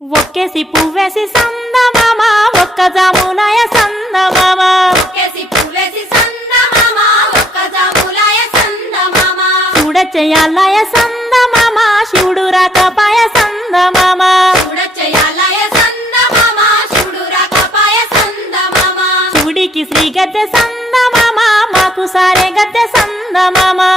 ఒక్కేసి పువ్వేసి సందమామ ఒక్క జాములాయ సందమామ ఒక్కేసి పువ్వేసి సందమామ, ఒక్క జాములాయ సందమామ. చూడచెయ్యాలయ సందమామ శివుడు రాకపాయ సందమామ చూడచెయ్యాలయ సందమామ, శివుడు రాకపాయ సందమామ. శివుడికి శ్రీ గద్దె సందమామ మాకు సారే గద్దె సందమామ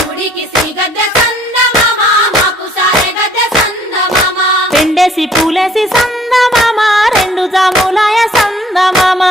శివుడికి శ్రీ గద్దె పులసి సందమామ రెండు జాములాయ సందమామ.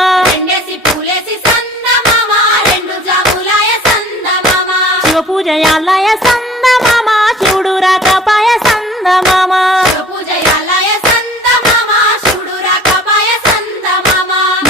పూజయాలయ సందమామ చూడు రకపాయ సందమామ.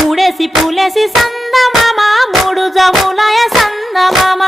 మూడేసి పులేసి సందమామ మూడు జములాయ సందమామ.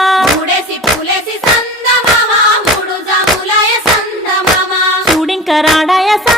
చూడింకరాడాయ సంద